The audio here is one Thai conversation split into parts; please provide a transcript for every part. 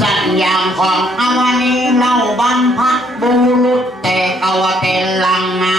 สัญญาณของอวานีเล่าบรรพบุรุษแต่เอาเป็นลังนา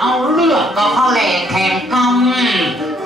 เอาเลือดก็เขาแหลกแข่งกัน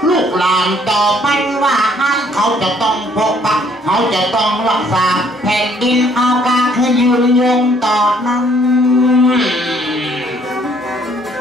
ลูกหลานต่อไปว่าห้ามเขาจะต้องปกปักเขาจะต้องรักษาแผ่นดินเอาการให้ยืนยงต่อนั้น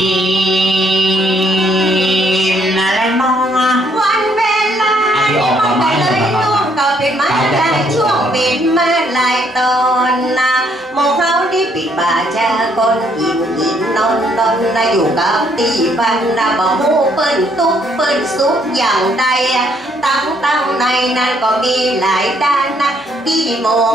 ยิ้มนะและน้องอะวันเวลาอันนี้ออกมาไหมไปเลยน้อง ก็เป็นมาได้ช่วงเป็นมาหลายตอนนะโมเขาที่ปิดบาจาคนกินกินนอนนอนนะอยู่กับตีฟันนะบ่หูเปิ้นตุกเปิ้นสุกอย่างใดอะตั้งตั้งในนั้นก็มีหลายด้านนะที่โม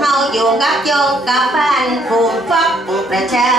เขาอยู่กับโยกกับบ้านภูมิฟักประชา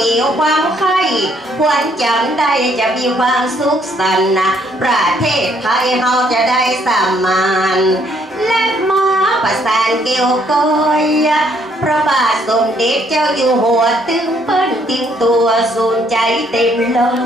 มีความไข้ควรจำได้จะมีความสุขสันต์นะประเทศไทยเฮาจะได้สามานและมาประสานเกี่ยวก้อยพระบาทสมเด็จเจ้าอยู่หัวตึงเปิ้นติงตัวสูนใจเต็มลย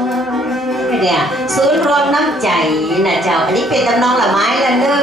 เนี่ยศูนย์รวมน้ำใจนะเจ้า อันนี้เป็นตำนองละไม้ละเนื้อ